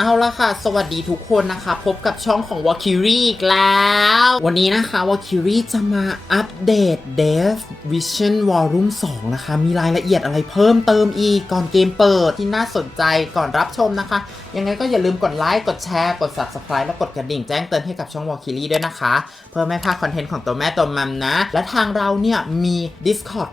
เอาละค่ะ สวัสดีทุกคนนะคะ พบกับช่องของ w a k i r i อีกแล้ว วันนี้นะคะ w a k i r i จะมาอัปเดต Death Vision Volume 2 นะคะ มีรายละเอียดอะไรเพิ่มเติมอีก ก่อนเกมเปิดที่น่าสนใจก่อนรับชมนะคะ ยังไงก็อย่าลืมกดไลค์ กดแชร์ กด Subscribe และกดกระดิ่งแจ้งเตือนให้กับช่อง w a k i r i ด้วยนะคะ เพื่อไม่พลาดคอนเทนต์ของตัวแม่ตัวมัมนะ และทางเราเนี่ยมี Discord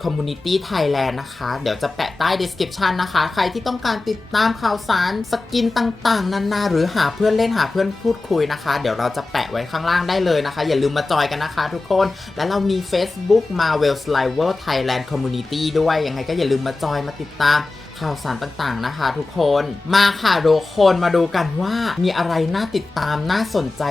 Community Thailand นะคะ เดี๋ยวจะแปะใต้ description นะคะ ใครที่ต้องการติดตามข่าวสารสกินต่างๆนานาหรือหาเพื่อนเล่นหาเพื่อนพูดคุยนะคะ เดี๋ยวเราจะแปะไว้ข้างล่างได้เลยนะคะ อย่าลืมมาจอยกันนะคะทุกคน และเรามี Facebook Marvel Sliver Thailand Community ด้วยยังไงก็อย่าลืมมาจอยมาติดตาม ข่าวสารต่างๆนะคะ ทุกคนมาค่ะทุกคนมาดูกันว่ามีอะไรน่าติดตามน่าสนใจ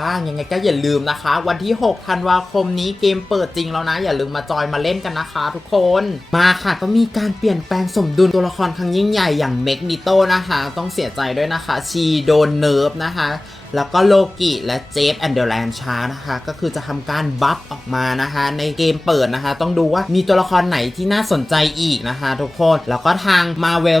บ้างยังไงก็อย่าลืมนะคะ วันที่6ธันวาคมนี้เกมเปิดจริงแล้วนะ อย่าลืมมาจอยมาเล่นกันนะคะ ทุกคนมาค่ะก็มีการเปลี่ยนแปลงสมดุลตัวละครครั้งยิ่งใหญ่อย่างเมกนิโตนะคะ ต้องเสียใจด้วยนะคะ ชีโดนเนิร์ฟนะคะ แล้วก็โลกิและเจฟแอนเดอร์แลนชานะคะ ก็คือจะทำการบัฟออกมานะคะ ในเกมเปิดนะคะ ต้องดูว่ามีตัวละครไหนที่น่าสนใจอีกนะคะ ทุกคน แล้วก็ทาง Marvel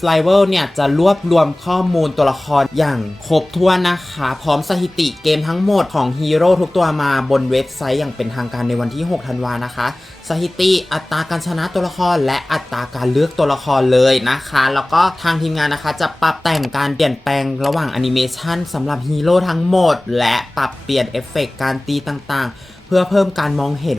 s l i v e r เนี่ย จะรวบรวมข้อมูลตัวละครอย่างครบถ้วนนะคะ พร้อมสถิติเกมทั้งหมดของฮีโร่ทุกตัวมาบนเว็บไซต์อย่างเป็นทางการในวันที่ 6 ธันวานะคะ สถิติอัตราการชนะตัวละคร และอัตราการเลือกตัวละครเลยนะคะ แล้วก็ทางทีมงานนะคะจะปรับแต่งการเปลี่ยนแปลงระหว่างแอนิเมชันสำหรับฮีโร่ทั้ง้งหมด และปรับเปลี่ยนเอฟเฟกต์การตีต่างๆ เพื่อเพิ่มการมองเห็น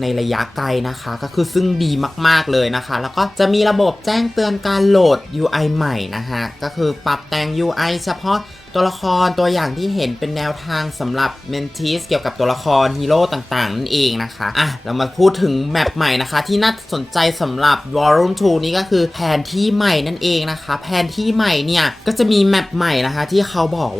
ในระยะไกลนะคะ ก็คือซึ่งดีมากๆเลยนะคะ แล้วก็จะมีระบบแจ้งเตือนการโหลด UI ใหม่นะคะก็คือปรับแต่ง UI เฉพาะ ตัวละครตัวอย่างที่เห็นเป็นแนวทางสำหรับเมนทิสเกี่ยวกับตัวละครฮีโร่ต่างๆ นั่นเองนะคะอะเรามาพูดถึงแมปใหม่นะคะ ที่น่าสนใจสำหรับ w a r r o o m 2 นี้ก็คือแผนที่ใหม่นั่นเองนะคะ แผนที่ใหม่เนี่ย ก็จะมีแมปใหม่นะคะ ที่เขาบอก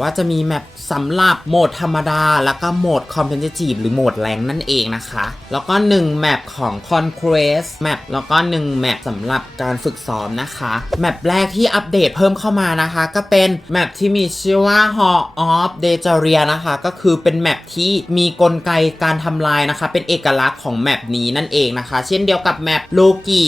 ว่าจะมีแมปสำหรับโหมดธรรมดา แล้วก็โหมด competitive หรือโหมดแรงนั่นเองนะคะ แล้วก็1แมปของ conquest แมปแล้วก็1แมปสำหรับการฝึกซ้อมนะคะแมปแรกที่อัปเดตเพิ่มเข้ามานะคะ ก็เป็นแมปที่มีชื่อว่า Hall of d e j a r i a นะคะ ก็คือเป็นแมปที่มีกลไกการทำลายนะคะ เป็นเอกลักษณ์ของแมปนี้นั่นเองนะคะ เช่นเดียวกับแมปโลกิ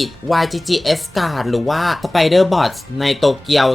YGG S Card หรือว่า Spider Bot ในโตเกียว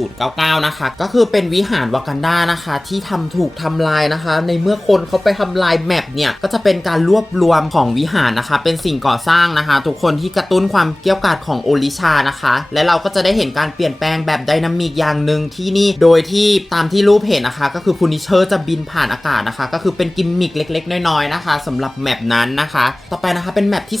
2099 นะคะ ก็คือเป็นวิหารวากันดานะคะ ที่ทำถูกทำลายนะคะ ในเมื่อคนเขาไปทำลายแมปเนี่ย ก็จะเป็นการรวบรวมของวิหารนะคะ เป็นสิ่งก่อสร้างนะคะ ทุกคนที่กระตุ้นความเกรี้ยวกาดของโอลิชานะคะ และเราก็จะได้เห็นการเปลี่ยนแปลงแบบไดนามิกอย่างหนึ่งที่นี่ โดยที่ตามที่รูปเห็นนะคะ ก็คือพูนิเชอร์จะบินผ่านอากาศนะคะ ก็คือเป็นกิมมิกเล็ก ๆ น้อยๆนะคะสำหรับแมปนั้นนะคะ ต่อไปนะคะเป็นแมปที่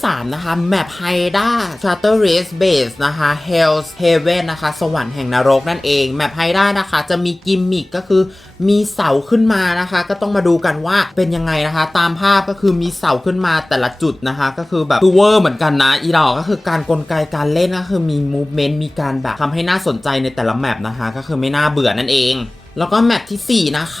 3 นะคะ แมปไฮด้า Charter Race Base นะคะ Hell's Haven นะคะ สวรรค์แห่งนรกนั่นเอง แมปไฮด้านะคะ จะมีกิมมิกก็คือมีเสาขึ้นมานะคะ ก็ต้องมาดูกันว่าเป็นยังไงนะคะ ตามภาพก็คือมีเสาขึ้นมาแต่ละจุดนะคะ ก็คือแบบคือเวอร์เหมือนกันนะอีดอกก็คือการกลไกการเล่นก็คือมีมูฟเมนต์มีการแบบทำให้น่าสนใจในแต่ละแมปนะคะ ก็คือไม่น่าเบื่อนั่นเองแล้วก็แมปทีสี่ 4 นะค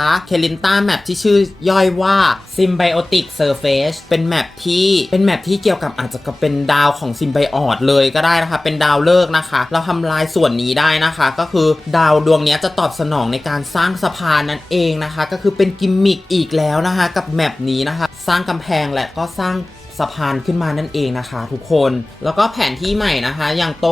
ะเคลินต้าแมปที่ชื่อย่อยว่า Symbiotic Surface เป็นแมปที่เป็นแมปที่เกี่ยวกับอาจจะกับเป็นดาวของซิมไบออดเลยก็ได้นะคะ เป็นดาวเลิกนะคะ เราทำลายส่วนนี้ได้นะคะ ก็คือดาวดวงนี้จะตอบสนองในการสร้างสะพานนั่นเองนะคะ ก็คือเป็นกิมมิคอีกแล้วนะคะ กับแมปนี้นะคะ สร้างกำแพงและก็สร้าง สะพานขึ้นมานั่นเองนะคะ ทุกคน แล้วก็แผนที่ใหม่นะคะ อย่างโต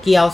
เกียว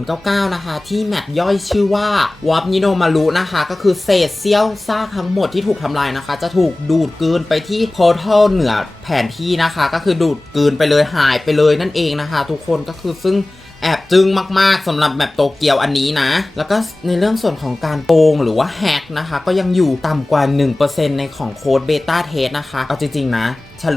2099 นะคะ ที่แมปย่อยชื่อว่าวอปนิโนมารุนะคะ ก็คือเศษเสี้ยวซากทั้งหมดที่ถูกทำลายนะคะ จะถูกดูดกลืนไปที่โพเทลเหนือแผนที่นะคะ ก็คือดูดกลืนไปเลยหายไปเลยนั่นเองนะคะ ทุกคนก็คือซึ่งแอบจึ้งมากๆสำหรับแมปโตเกียวอันนี้นะ แล้วก็ในเรื่องส่วนของการโกงหรือว่าแฮกนะคะ ก็ยังอยู่ต่ำกว่า 1%ในของโค้ดเบต้าเทสนะคะ เอาจริง ๆ นะ ฉัน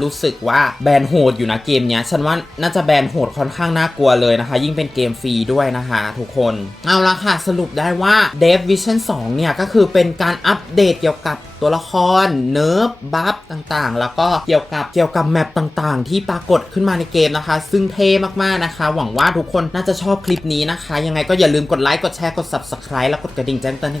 รู้สึกว่าแบนโหดอยู่นะเกมเนี้ย ฉันว่าน่าจะแบนโหดค่อนข้างน่ากลัวเลยนะคะ ยิ่งเป็นเกมฟรีด้วยนะคะทุกคน เอาละค่ะ สรุปได้ว่า Dev Vision 2 เนี่ย ก็คือเป็นการอัปเดตเกี่ยวกับตัวละครเนิร์ฟบัฟต่างๆ แล้วก็เกี่ยวกับเกี่ยวกับแมปต่างๆ ที่ปรากฏขึ้นมาในเกมนะคะ ซึ่งเท่มากๆนะคะ หวังว่าทุกคนน่าจะชอบคลิปนี้นะคะ ยังไงก็อย่าลืมกดไลค์กดแชร์กด subscribe แล้วกดกระดิ่งแจ้งเตือนให้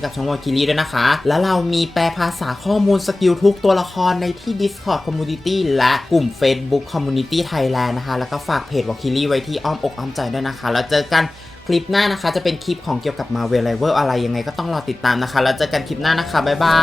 กับช่องวอลคิรีด้วยนะคะ แล้วเรามีแปลภาษาข้อมูลสกิลทุกตัวละครในที่ Discord Community และกลุ่ม Facebook Community Thailand นะคะ แล้วก็ฝากเพจวอลคิรีไว้ที่อ้อมอกอ้อมใจด้วยนะคะ แล้วเจอกัน คลิปหน้านะคะ จะเป็นคลิปของเกี่ยวกับ Marvel Rival อะไรยังไงก็ต้องรอติดตามนะคะ แล้วเจอกันคลิปหน้านะคะ บ๊ายบา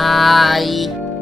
ย